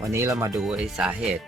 วันนี้เรามาดูไอสาเหตุ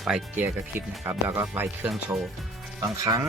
ไฟเกียร์กระพริบนะครับ แล้วก็ไฟเครื่องโชว์ บางครั้ง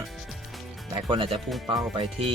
หลายคนอาจจะพุ่งเป้าไปที่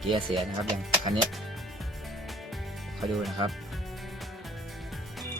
เกียร์เสียนะครับ อย่างคันนี้คอยดูนะครับ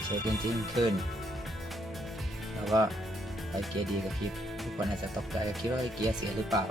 เช็คจริงๆขึ้น แล้วก็ไฟเกียร์ดีกระพริบทุกคนอาจจะตกใจคิดว่าไอเกียร์เสียหรือเปล่า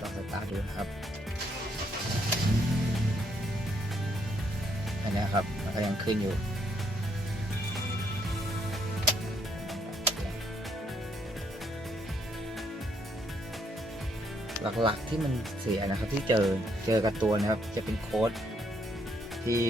ลองสตาร์ทดูนะครับอันนี้ครับมันก็ยังขึ้นอยู่ หลักๆที่มันเสียนะครับที่เจอเจอกับตัวนะครับ จะเป็นโค้ดที่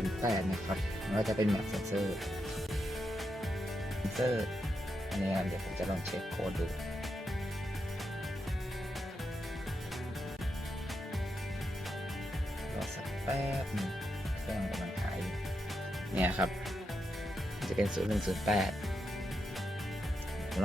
0108 นะครับมันก็จะเป็นแมปเซนเซอร์เซนเซอร์อันนี้ครับเดี๋ยวผมจะลองเช็คโค้ดดูรอสักแป๊บหนึงเครื่องกำลังหายอยู่เนี่ยครับ จะเป็น 0108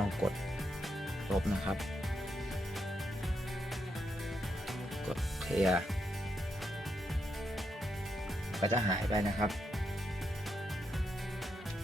ลองกดลบนะครับ กดเคลียร์ก็จะหายไปนะครับ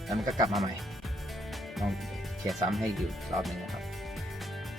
แล้วมันก็กลับมาใหม่ลองเคลียร์ซ้ำให้อยู่รอบหนึ่งนะครับ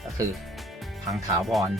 ก็คือพังถาวร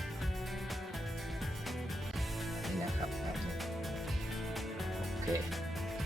นี่นะครับโอเค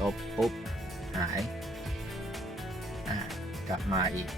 ลบปุ๊บ หาย อ่ากลับมาอีก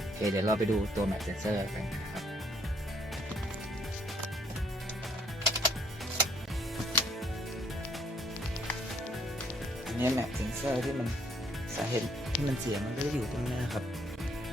โอเค เดี๋ยวเราไปดูตัวแมปเซนเซอร์กันนะ นนี้แมปเซนเซอร์ที่มันสาเหตุที่มันเสียมันก็จะอยู่ตรงนี้นะครับ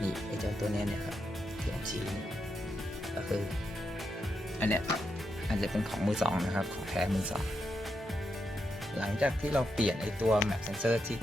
นี่ไอเจ้าตัวเนี้ยเนี่ยครับที่ผมชี้ก็คืออันเนี้ยอาจจะเป็นของมือสองนะครับ ของแท้มือสองหลังจากที่เราเปลี่ยนไอตัวแมปเซนเซอร์ที่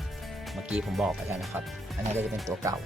เมื่อกี้ผมบอกไปแล้วนะครับ อันนี้ก็จะเป็นตัวเก่า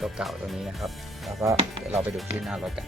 ตัวเก่าตัวนี้นะครับ แล้วก็เดี๋ยวเราไปดูที่หน้ารถกัน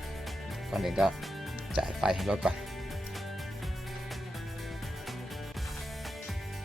ก่อนอื่นก็จ่ายไฟให้รถก่อน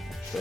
โอเค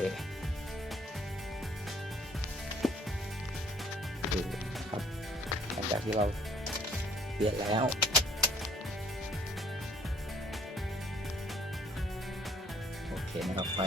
ดูนะครับหลังจากที่เราเปลี่ยนแล้วโอเคนะครับไฟ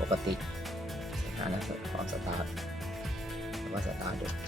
ปกติสถานะพร้อมสตาร์ทวก็สตาร์ทดู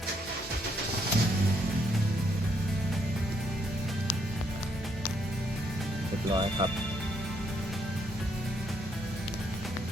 บร้อยครับ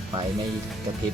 ไฟไม่กระพริบ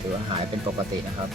ถือว่าหายเป็นปกตินะครับ